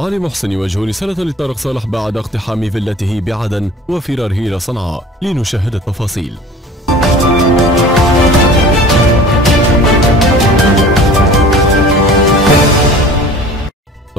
علي محسن يوجه رسالة لطارق صالح بعد اقتحام فيلته بعدن وفراره إلى صنعاء لنشاهد التفاصيل.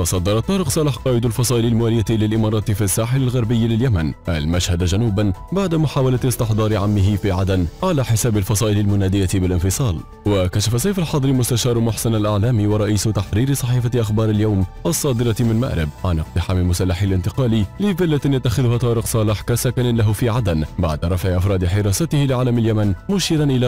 تصدر طارق صالح قائد الفصائل الموالية للإمارات في الساحل الغربي لليمن. المشهد جنوبا بعد محاولة استحضار عمه في عدن على حساب الفصائل المنادية بالانفصال. وكشف سيف الحضر مستشار محسن الأعلامي ورئيس تحرير صحيفة أخبار اليوم الصادرة من مأرب عن اقتحام مسلح الانتقال لفيلة يتخذها طارق صالح كسكن له في عدن بعد رفع أفراد حراسته لعلم اليمن مشيرا إلى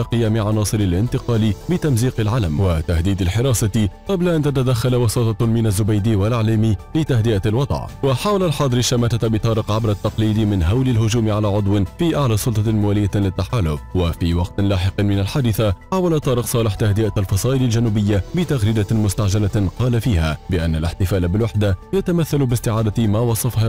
قيام عناصر الانتقال بتمزيق العلم وتهديد الحراسة قبل أن تتدخل وساطة من الزبيدي والعليمي لتهدئة الوضع. وحاول الحاضر الشماتة بطارق عبر التقليد من هول الهجوم على عضو في أعلى سلطة موالية للتحالف. وفي وقت لاحق من الحادثة حاول طارق صالح تهدئة الفصائل الجنوبية بتغريدة مستعجلة قال فيها بأن الاحتفال بالوحدة يتمثل باستعادة ما وصفها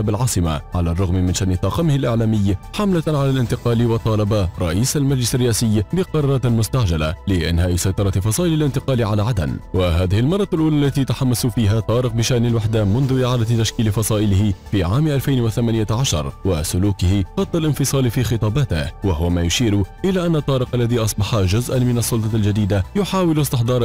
بالعاصمة. على الرغم من شن طاقمه الإعلامي حملة على الانتقال وطالب رئيس المجلس الرئاسي بقرارات مستعجلة لإنهاء سيطرة فصائل الانتقال على عدن. وهذه المرة الأولى التي تحمس فيها طارق بشأن شأن الوحدة منذ إعادة تشكيل فصائله في عام 2018 وسلوكه خط الانفصال في خطاباته وهو ما يشير إلى أن طارق الذي أصبح جزءا من السلطة الجديدة يحاول استحضار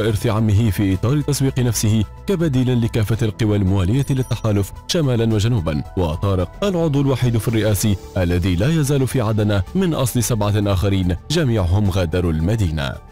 إرث عمه في إطار تسويق نفسه كبديل لكافة القوى الموالية للتحالف شمالا وجنوبا. وطارق العضو الوحيد في الرئاسي الذي لا يزال في عدن من أصل سبعة آخرين جميعهم غادروا المدينة.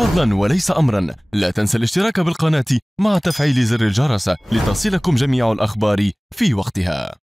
فضلا وليس أمرا. لا تنسى الاشتراك بالقناة مع تفعيل زر الجرس لتصلكم جميع الأخبار في وقتها.